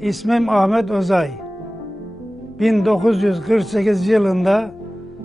İsmim Ahmet Özay. 1948 yılında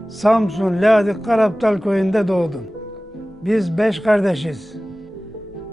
Samsun Ladik Karaptal köyünde doğdum. Biz beş kardeşiz.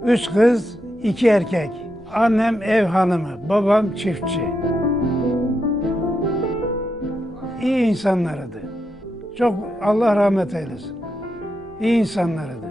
Üç kız, iki erkek. Annem ev hanımı, babam çiftçi. İyi insanlardı. Çok Allah rahmet eylesin. İyi insanlardı.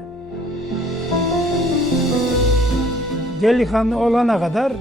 Delikanlı olana kadar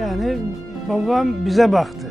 yani babam bize baktı.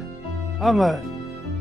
Ama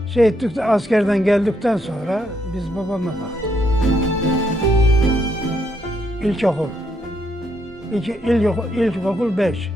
şey ettik, askerden geldikten sonra biz babama baktık. İlkokul. İlk, ilkokul, ilkokul 5.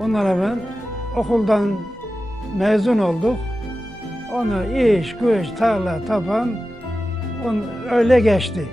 Ondan hemen okuldan mezun olduk. Onu iş, güç, tarla, tapan on, öyle geçti.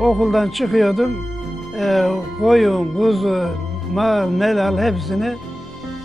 Okuldan çıkıyordum. E, koyun, kuzu, mal, melal hepsini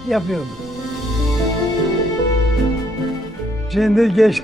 yapıyordum. Şimdi geç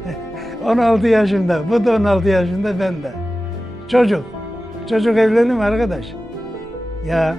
16 yaşında, bu da 16 yaşında ben de. Çocuk. Çocuk evlenir mi arkadaş? Ya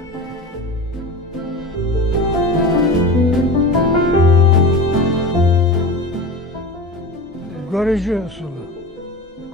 görücü usulü.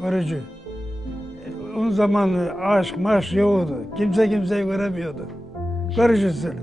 Görücü. O zaman aşk maş yoktu. Kimse kimseyi göremiyordu. Usulü.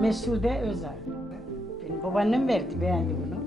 Mesude Özel. Benim babaannem verdi, beğendi bunu.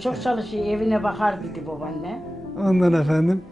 Çok çalışıyor, evine bakar dedi babaanne. Ondan efendim.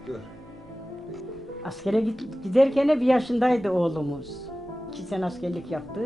Askere git, giderken de bir yaşındaydı oğlumuz. İki sene askerlik yaptı,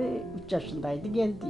üç yaşındaydı, geldi.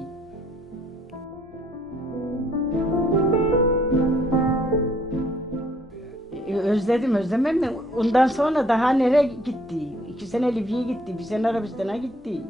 Özledim, özlemem mi? Ondan sonra daha nereye gitti? İki sene Libya'ya gitti, bir sene Arabistan'a gitti.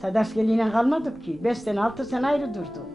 Sadece askerliğine kalmadık ki. Beş sene, altı sene ayrı durduk.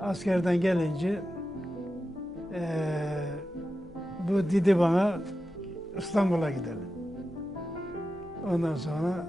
Askerden gelince eee, bu dedi bana İstanbul'a gidelim. Ondan sonra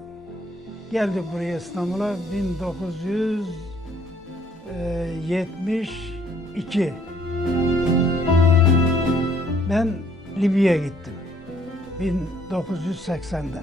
geldik buraya İstanbul'a 1972. Ben Libya'ya gittim. 1980'de.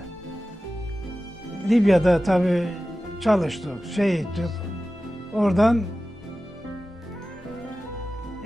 Libya'da tabii çalıştık, şey ettik. Oradan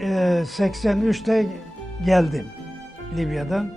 Eee, 83'te geldim Libya'dan.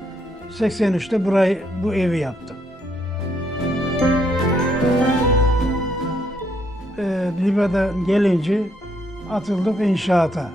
83'te burayı bu evi yaptım. Eee Libya'dan gelince atıldık inşaata.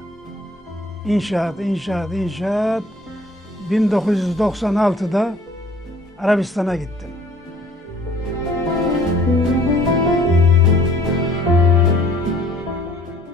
İnşaat, inşaat, inşaat. 1996'da Arabistan'a gittim.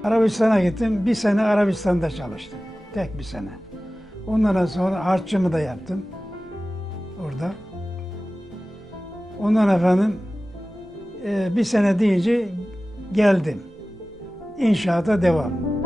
Arabistan'a gittim. Bir sene Arabistan'da çalıştım. Tek bir sene. Ondan sonra harççımı da yaptım. Orada. Ondan efendim e, bir sene deyince geldim. İnşaata devam.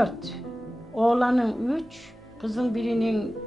Dört, oğlanın üç, kızın birinin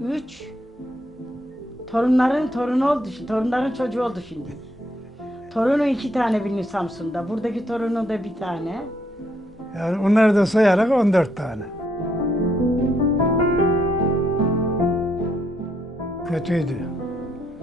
üç, torunların torunu oldu torunların çocuğu oldu şimdi. Torunun iki tane birinin Samsun'da, buradaki torunun da bir tane. Yani onları da sayarak 14 tane. Kötüydü.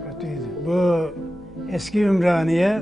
Kötüydü. Bu eski Ümraniye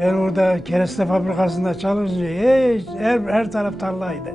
ben orada kereste fabrikasında çalışınca hiç, her, her taraf tarlaydı.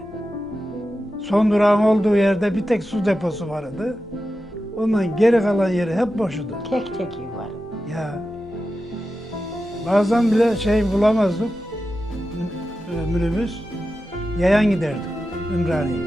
Son durağın olduğu yerde bir tek su deposu vardı. Ondan geri kalan yeri hep boşudu. Tek tek var. Ya bazen bile şey bulamazdık e, minibüs yayan giderdik Ümraniye'ye.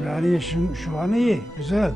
Ümraniye şu, şu an iyi, güzel.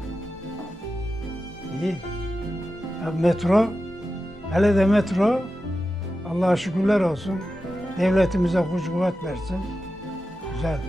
İyi. Metro, hele de metro Allah'a şükürler olsun. Devletimize kuş kuvvet versin. Güzel.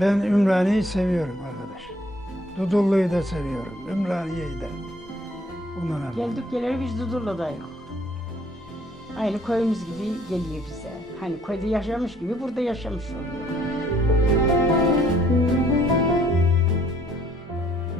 Ben Ümraniye'yi seviyorum arkadaş. Dudullu'yu da seviyorum. Ümraniye'yi de. Ondan evvel. Geldik geleli biz Dudullu'dayız. Aynı köyümüz gibi geliyor bize. Hani köyde yaşamış gibi burada yaşamış oluyor.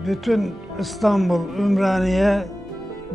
Bütün İstanbul, Ümraniye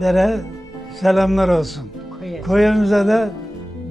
dere selamlar olsun. Köyümüze de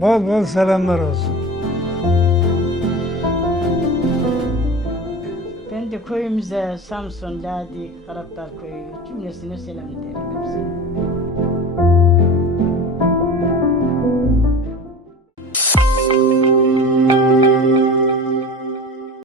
bol bol selamlar olsun. Ben de köyümüze Samsun, Ladi, Karaptar köyü cümlesine selam ederim hepsine.